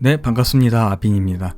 네, 반갑습니다. 아빈입니다.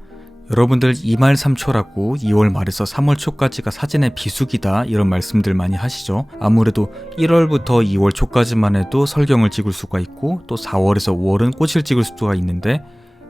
여러분들 2말 3초라고 2월 말에서 3월 초까지가 사진의 비수기다 이런 말씀들 많이 하시죠. 아무래도 1월부터 2월 초까지만 해도 설경을 찍을 수가 있고 또 4월에서 5월은 꽃을 찍을 수가 있는데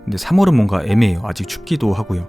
근데 3월은 뭔가 애매해요. 아직 춥기도 하고요.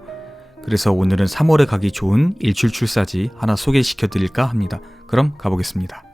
그래서 오늘은 3월에 가기 좋은 일출 출사지 하나 소개시켜 드릴까 합니다. 그럼 가보겠습니다.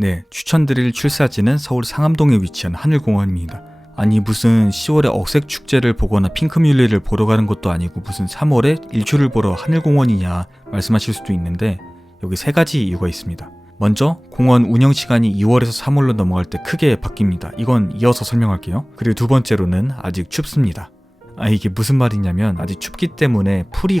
네, 추천드릴 출사지는 서울 상암동에 위치한 하늘공원입니다. 아니 무슨 10월에 억색 축제를 보거나 핑크뮬리를 보러 가는 것도 아니고 무슨 3월에 일출을 보러 하늘공원이냐 말씀하실 수도 있는데 여기 세 가지 이유가 있습니다. 먼저 공원 운영 시간이 2월에서 3월로 넘어갈 때 크게 바뀝니다. 이건 이어서 설명할게요. 그리고 두 번째로는 아직 춥습니다. 아 이게 무슨 말이냐면 아직 춥기 때문에 풀이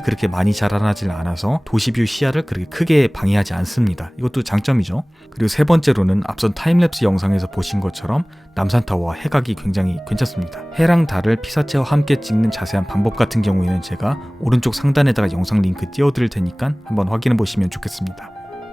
그렇게 많이 자라나질 않아서 도시뷰 시야를 그렇게 크게 방해하지 않습니다. 이것도 장점이죠. 그리고 세 번째로는 앞선 타임랩스 영상에서 보신 것처럼 남산타워와 해각이 굉장히 괜찮습니다. 해랑 달을 피사체와 함께 찍는 자세한 방법 같은 경우에는 제가 오른쪽 상단에다가 영상 링크 띄워드릴 테니까 한번 확인해 보시면 좋겠습니다.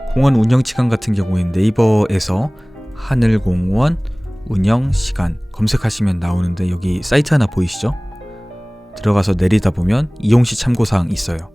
공원 운영 시간 같은 경우엔 네이버에서 하늘공원 운영 시간 검색하시면 나오는데 여기 사이트 하나 보이시죠? 들어가서 내리다 보면 이용시 참고사항 있어요.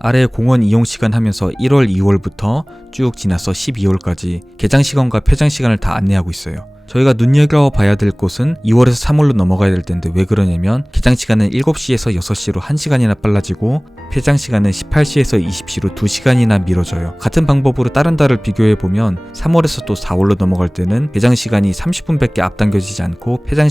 아래 공원 이용 시간 하면서 1월, 2월부터 쭉 지나서 12월까지 개장 시간과 폐장 시간을 다 안내하고 있어요. 저희가 눈여겨봐야 될 곳은 2월에서 3월로 넘어가야 될 텐데 왜 그러냐면 개장 시간은 7시에서 6시로 1시간이나 빨라지고 폐장 시간은 18시에서 20시로 2시간이나 미뤄져요. 같은 방법으로 다른 달을 비교해 보면 3월에서 또 4월로 넘어갈 때는 개장 시간이 30분밖에 앞당겨지지 않고 폐장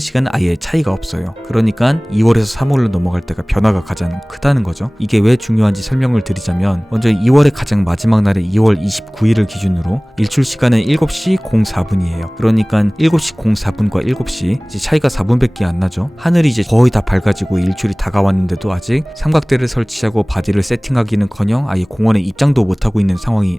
시간은 아예 차이가 없어요. 그러니까 2월에서 3월로 넘어갈 때가 변화가 가장 크다는 거죠. 이게 왜 중요한지 설명을 드리자면 먼저 2월의 가장 마지막 날인 2월 29일을 기준으로 일출 시간은 7시 04분이에요. 그러니까 7시 04분과 7시 이제 차이가 4분밖에 안 나죠. 하늘이 이제 거의 다 밝아지고 일출이 다가왔는데도 아직 삼각대를 설치하고 바디를 세팅하기는커녕 아예 공원에 입장도 못하고 있는 상황이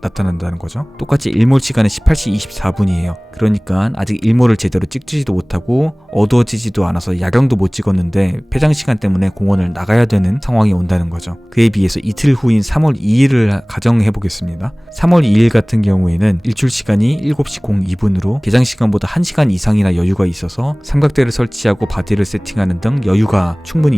나타난다는 거죠. 똑같이 일몰 시간은 18시 24분이에요. 그러니까 아직 일몰을 제대로 찍지도 못하고 어두워지지도 않아서 야경도 못 찍었는데 폐장 시간 때문에 공원을 나가야 되는 상황이 온다는 거죠. 그에 비해서 이틀 후인 3월 2일을 가정해 보겠습니다. 3월 2일 같은 경우에는 일출 시간이 7시 02분으로 개장 시간보다 1시간 이상이나 여유가 있어서 삼각대를 설치하고 바디를 세팅하는 등 여유가 충분히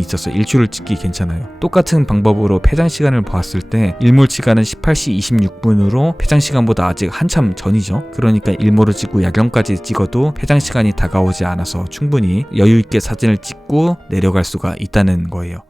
있어서 일출을 찍기 괜찮아요. 똑같은 방법으로 폐장 시간을 봤을 때 일몰 시간은 18시 26분으로 폐장 시간보다 아직 한참 전이죠. 그러니까 일몰을 찍고 야경까지 찍어도 폐장 시간이 다가오지 않아서 충분히 여유 있게 사진을 찍고 내려갈 수가 있다는 거예요.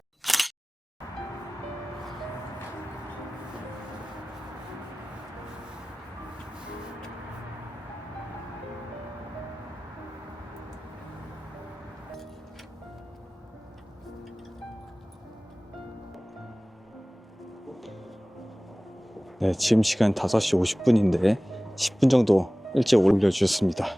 네, 지금 시간 5시 50분인데 10분 정도 일찍 올려주셨습니다.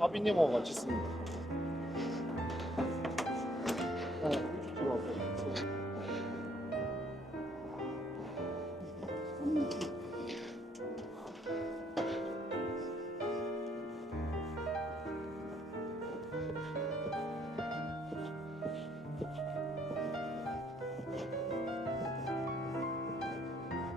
아비님하고 같이 씁니다.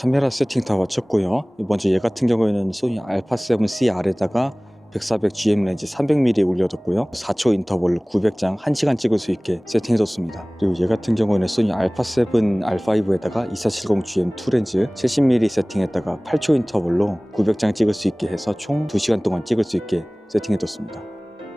카메라 세팅 다 마쳤고요. 먼저 얘 같은 경우에는 소니 알파 7C R에다가 100, 400 GM 렌즈 300mm 올려뒀고요. 4초 인터벌로 900장 1시간 찍을 수 있게 세팅해뒀습니다. 그리고 얘 같은 경우에는 소니 알파 7 R5에다가 2470 GM 2 렌즈 70mm 세팅했다가 8초 인터벌로 900장 찍을 수 있게 해서 총 2시간 동안 찍을 수 있게 세팅해뒀습니다.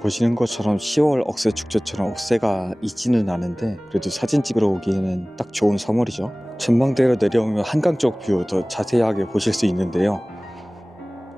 보시는 것처럼 10월 억새 축제처럼 억새가 있지는 않은데 그래도 사진 찍으러 오기에는 딱 좋은 3월이죠. 전망대로 내려오면 한강 쪽 뷰 더 자세하게 보실 수 있는데요.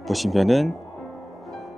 보시면은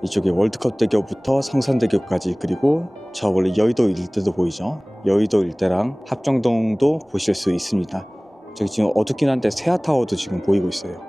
이쪽에 월드컵 대교부터 성산대교까지 그리고 저 원래 여의도 일대도 보이죠. 여의도 일대랑 합정동도 보실 수 있습니다. 저기 지금 어둡긴 한데 세아타워도 지금 보이고 있어요.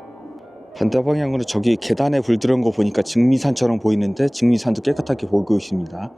반대 방향으로 저기 계단에 불 들어온 거 보니까 증미산처럼 보이는데 증미산도 깨끗하게 보이고 있습니다.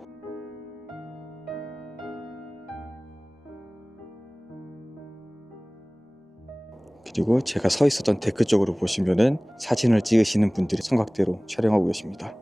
그리고 제가 서 있었던 데크 쪽으로 보시면은 사진을 찍으시는 분들이 삼각대로 촬영하고 계십니다.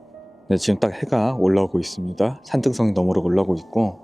네, 지금 딱 해가 올라오고 있습니다. 산등성이 너머로 올라오고 있고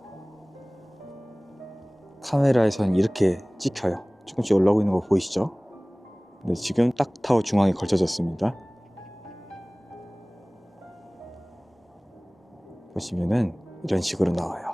카메라에선 이렇게 찍혀요. 조금씩 올라오고 있는 거 보이시죠? 네, 지금 딱 타워 중앙에 걸쳐졌습니다. 보시면은 이런 식으로 나와요.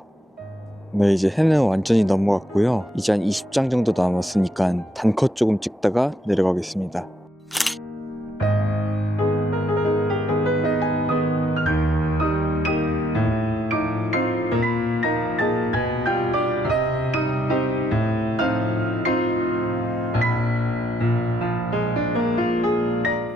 네, 이제 해는 완전히 넘어갔고요. 이제 한 20장 정도 남았으니까 단컷 조금 찍다가 내려가겠습니다.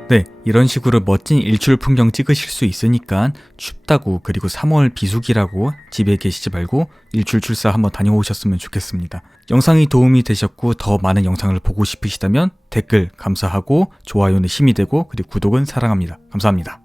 네, 이런 식으로 멋진 일출 풍경 찍으실 수 있으니까 춥다고 그리고 3월 비수기라고 집에 계시지 말고 일출 출사 한번 다녀오셨으면 좋겠습니다. 영상이 도움이 되셨고 더 많은 영상을 보고 싶으시다면 댓글 감사하고 좋아요는 힘이 되고 그리고 구독은 사랑합니다. 감사합니다.